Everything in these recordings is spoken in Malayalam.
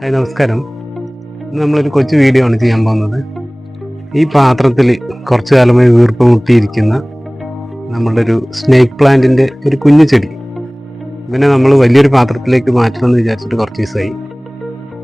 ഹായ് നമസ്കാരം. നമ്മളൊരു കൊച്ചു വീഡിയോ ആണ് ചെയ്യാൻ പോകുന്നത്. ഈ പാത്രത്തിൽ കുറച്ചു കാലമായി വീർപ്പ് മുട്ടിയിരിക്കുന്ന നമ്മളുടെ ഒരു സ്നേക്ക് പ്ലാന്റിന്റെ ഒരു കുഞ്ഞു ചെടി. പിന്നെ നമ്മൾ വലിയൊരു പാത്രത്തിലേക്ക് മാറ്റണമെന്ന് വിചാരിച്ചിട്ട് കുറച്ച് ദിവസമായി.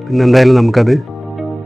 പിന്നെ എന്തായാലും നമുക്കത്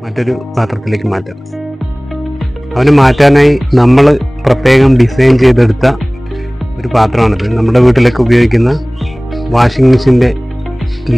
മറ്റൊരു പാത്രത്തിലേക്ക് മാറ്റാം. അവനെ മാറ്റാനായി നമ്മൾ പ്രത്യേകം ഡിസൈൻ ചെയ്തെടുത്ത ഒരു പാത്രമാണിത്. നമ്മുടെ വീട്ടിലേക്ക് ഉപയോഗിക്കുന്ന വാഷിംഗ് മെഷീന്റെ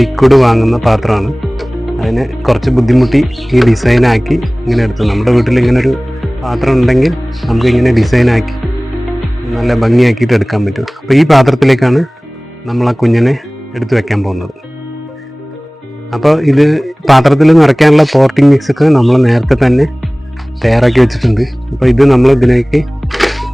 ലിക്വിഡ് വാങ്ങുന്ന പാത്രമാണ്. അതിന് കുറച്ച് ബുദ്ധിമുട്ടി ഈ ഡിസൈനാക്കി ഇങ്ങനെ എടുത്തു. നമ്മുടെ വീട്ടിൽ ഇങ്ങനെ ഒരു പാത്രം ഉണ്ടെങ്കിൽ നമുക്ക് ഇങ്ങനെ ഡിസൈനാക്കി നല്ല ഭംഗിയാക്കിയിട്ട് എടുക്കാൻ പറ്റും. അപ്പോൾ ഈ പാത്രത്തിലേക്കാണ് നമ്മൾ ആ കുഞ്ഞിനെ എടുത്തു വെക്കാൻ പോകുന്നത്. അപ്പോൾ ഇത് പാത്രത്തിൽ നിറയ്ക്കാനുള്ള പോർട്ടിംഗ് മിക്സ് ഒക്കെ നമ്മൾ നേരത്തെ തന്നെ തയ്യാറാക്കി വെച്ചിട്ടുണ്ട്. അപ്പോൾ ഇത് നമ്മൾ ഇതിലേക്ക്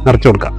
നിറച്ചു കൊടുക്കാം.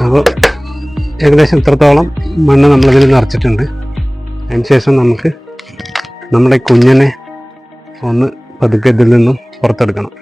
അപ്പോൾ ഏകദേശം ഇത്രത്തോളം മണ്ണ് നമ്മളിതിൽ നിറച്ചിട്ടുണ്ട്. അതിന് ശേഷം നമുക്ക് നമ്മുടെ കുഞ്ഞിനെ ഒന്ന് പതുക്കെ ഇതിൽ നിന്നും പുറത്തെടുക്കണം.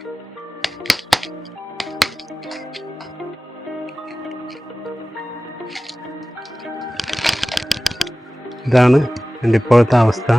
ഇതാണ് എന്റെ ഇപ്പോഴത്തെ അവസ്ഥ.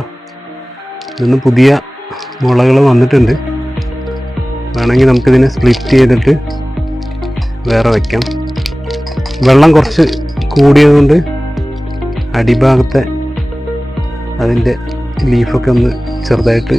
ഇന്ന് പുതിയ മുളകൾ വന്നിട്ടുണ്ട്. വേണമെങ്കിൽ നമുക്കിതിനെ സ്പ്ലിറ്റ് ചെയ്തിട്ട് വേറെ വയ്ക്കാം വെള്ളം കുറച്ച് കൂടിയതുകൊണ്ട് അടിഭാഗത്തെ അതിന്റെ ലീഫൊക്കെ ഒന്ന് ചെറുതായിട്ട്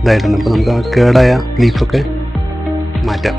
ഇതായിട്ടുണ്ട്. അപ്പോൾ നമുക്ക് ആ കേടായ ലീഫൊക്കെ മാറ്റാം.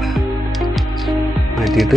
മാറ്റിയിട്ട്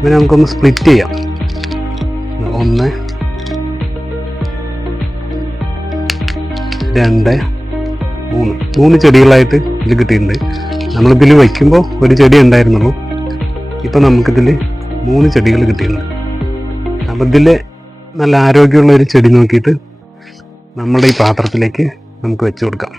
പിന്നെ നമുക്കൊന്ന് സ്പ്ലിറ്റ് ചെയ്യാം. ഒന്ന് രണ്ട് മൂന്ന്. മൂന്ന് ചെടികളായിട്ട് ഇത് കിട്ടിയിട്ടുണ്ട്. നമ്മളിതിൽ വയ്ക്കുമ്പോൾ ഒരു ചെടി ഉണ്ടായിരുന്നുള്ളൂ. ഇപ്പം നമുക്കിതിൽ മൂന്ന് ചെടികൾ കിട്ടിയിട്ടുണ്ട്. അപ്പം ഇതിൽ നല്ല ആരോഗ്യമുള്ള ഒരു ചെടി നോക്കിയിട്ട് നമ്മുടെ ഈ പാത്രത്തിലേക്ക് നമുക്ക് വെച്ച് കൊടുക്കാം.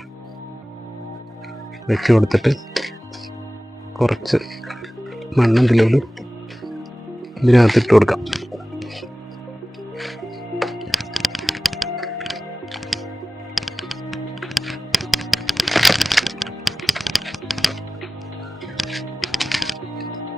വെച്ച് കൊടുത്തിട്ട് കുറച്ച് മണ്ണ് ഇതിലോട് ഇതിനകത്തിട്ട് കൊടുക്കാം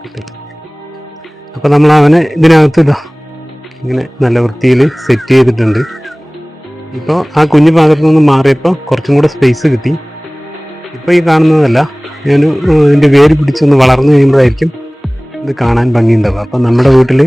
Thank കൊടുക്കാം. അപ്പോൾ നമ്മൾ അവനെ ഇതിനകത്ത് ഇതാ ഇങ്ങനെ നല്ല വൃത്തിയിൽ സെറ്റ് ചെയ്തിട്ടുണ്ട്. ഇപ്പോൾ ആ കുഞ്ഞു പാത്രത്തിൽ നിന്ന് മാറിയപ്പോൾ കുറച്ചും കൂടെ സ്പേസ് കിട്ടി. ഇപ്പോൾ ഈ കാണുന്നതല്ല ഞാൻ ഇതിന്റെ വേര് പിടിച്ചൊന്ന് വളർന്നു കഴിയുമ്പോഴായിരിക്കും ഇത് കാണാൻ ഭംഗിയുണ്ടാവുക. അപ്പം നമ്മുടെ വീട്ടിൽ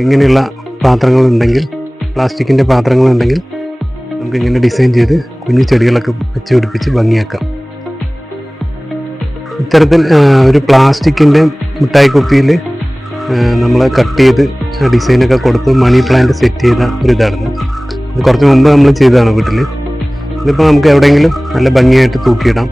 ഇങ്ങനെയുള്ള പാത്രങ്ങളുണ്ടെങ്കിൽ പ്ലാസ്റ്റിക്കിന്റെ പാത്രങ്ങളുണ്ടെങ്കിൽ നമുക്ക് ഇങ്ങനെ ഡിസൈൻ ചെയ്ത് കുഞ്ഞു ചെടികളൊക്കെ വെച്ച് പിടിപ്പിച്ച് ഭംഗിയാക്കാം. ഇത്തരത്തിൽ ഒരു പ്ലാസ്റ്റിക്കിന്റെ മിഠായി കുപ്പിയിൽ നമ്മൾ കട്ട് ചെയ്ത് ഡിസൈനൊക്കെ കൊടുത്ത് മണി പ്ലാന്റ് സെറ്റ് ചെയ്ത ഒരു ഇതായിരുന്നു. ഇത് കുറച്ച് മുമ്പ് നമ്മൾ ചെയ്തതാണ് വീട്ടിൽ ഇതിപ്പോൾ നമുക്ക് എവിടെയെങ്കിലും നല്ല ഭംഗിയായിട്ട് തൂക്കിയിടാം.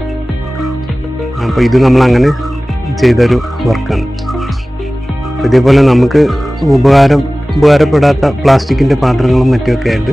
അപ്പോൾ ഇത് നമ്മൾ അങ്ങനെ ചെയ്തൊരു വർക്കാണ് ഇതേപോലെ നമുക്ക് ഉപകാരം ഉപകാരപ്പെടാത്ത പ്ലാസ്റ്റിക്കിന്റെ പാത്രങ്ങളും മറ്റുമൊക്കെ ആയിട്ട്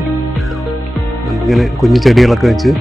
നമുക്കിങ്ങനെ കുഞ്ഞു ചെടികളൊക്കെ വെച്ച്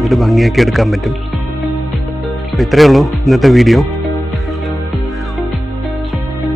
വീട് ഭംഗിയാക്കി എടുക്കാൻ പറ്റും. അപ്പോൾ ഇത്രയേ ഉള്ളൂ ഇന്നത്തെ വീഡിയോ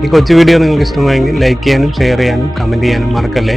ഈ കൊച്ചു വീഡിയോ നിങ്ങൾക്ക് ഇഷ്ടമായെങ്കിൽ ലൈക്ക് ചെയ്യാനും ഷെയർ ചെയ്യാനും കമന്റ് ചെയ്യാനും മറക്കല്ലേ?